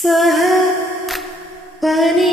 சஹ பனி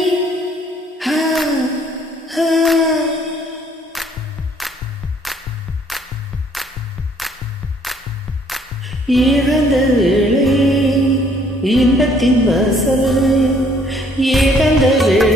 ஹ ஹ. இழந்த வேளை இன்பத்தின் வாசல் இழந்த வேளை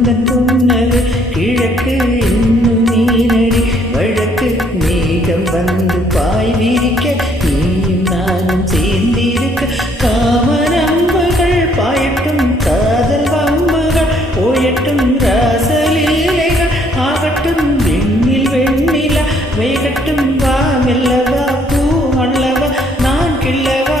சேர்ந்திருக்க காமரம்புகள் பாயட்டும் காதல் வம்புகள் போயட்டும் ராசலீலைகள் ஆகட்டும் வெண்ணில் வெண்ணிலா வேகட்டும் வா மெல்லவா பூ அல்லவா நான் கிள்ளவா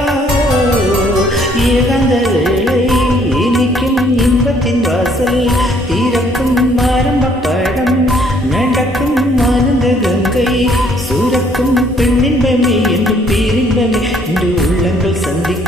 ஏகாந்த வேளை இனிக்கும் இன்பத்தின் வாசல் தீரக்கும் மரம்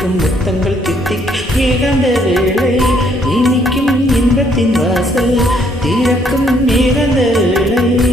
உள்ளங்கள் சந்திக்கும் முத்தங்கள் தித்திக் ஏகாந்த வேளை இனிக்கும் இன்பத்தின் வாசல் தீரக்கும் இழந்த வேளை.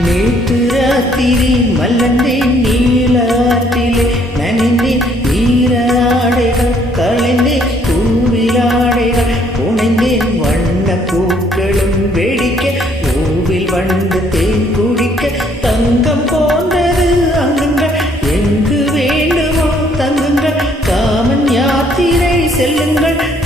நேற்று ராத்திரி மல்லந்தேன் நீளாற்றிலே நனைந்தேன் ஈராடைகள் கலைந்தேன் பூவிலாடைகள் புனைந்தேன் வண்ண பூக்களும் வெடிக்க பூவில் வண்டு தேன் குடிக்க தங்கம் போன்றது அங்குங்கள் எங்கு வேண்டுமோ தங்குங்கள் காமன் யாத்திரை செல்லுங்கள்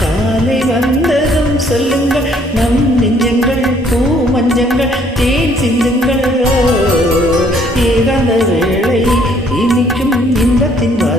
காலை வந்ததும் சொல்லுங்கள் நம் நெஞ்சங்கள் பூ மஞ்சங்கள் தேன் சிந்துங்கள்.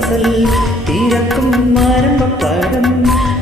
வாசல் திறக்கும் ஆரம்ப பாடம்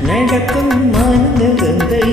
நடக்கும் ஆனந்த கங்கை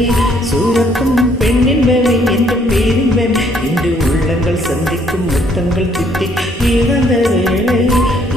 சூரக்கும் பெண்ணின்பமே என்று பேரின்பம். இன்று உள்ளங்கள் சந்திக்கும் முத்தங்கள் திட்டி இழந்த வேளை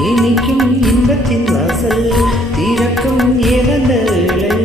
இனிக்கும் இன்பத்தின் வாசல் திறக்கும் இழந்த வேளை.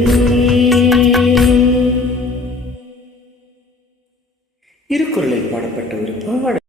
பாடப்பட்ட ஒரு பாட